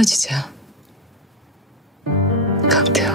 헤어지자. 강태호.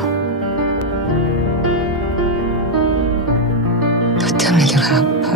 너 때문에 내가 아파.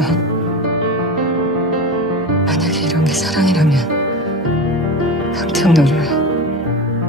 만약에 이런 게 사랑이라면 강태호 너를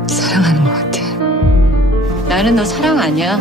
사랑하는 것 같아. 나는 너 사랑 아니야.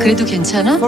그래도 괜찮아?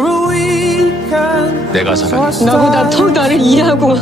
내가 사랑해. 나보다 더 나를 이해하고.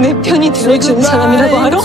내 편이 들어준 사람이라고 알아?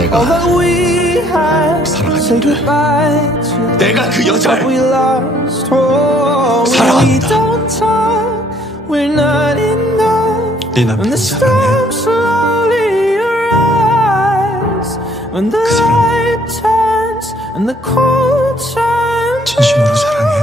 내가 All that we had. 사랑하는데. Say goodbye to 내가 그 여자를 we lost. Oh, we 사랑한다. don't talk. We're not enough. 네 When 남편 the 사랑해. storm slowly arrives, when the 사랑. light turns and the cold turns, 진심으로 사랑해.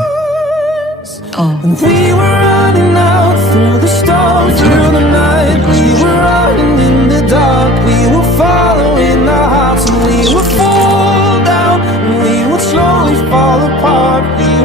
어. and we were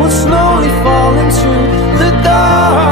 would slowly fall into the dark.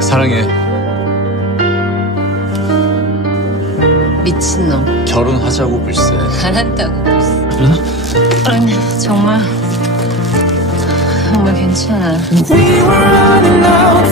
사랑해. 미친놈. 결혼하자고 글쎄. 안 한다고 그랬어. 아니, 정말. 정말 괜찮아. We were running out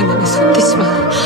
Hemen Mesut.